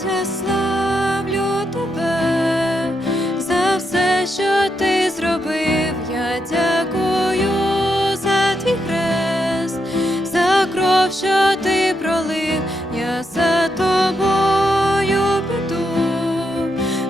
серця славлю тебе, за все, що ти зробив, я дякую за твій хрест, за кров, що ти пролив, я за тобою піду,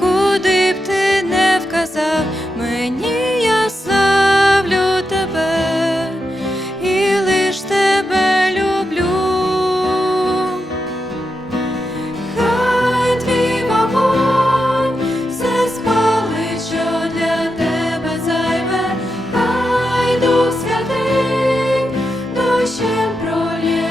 куди б ти не вказав мені.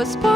was.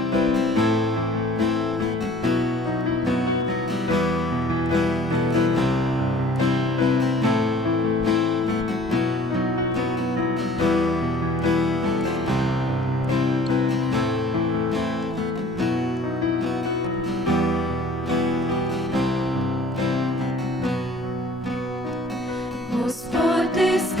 Господи.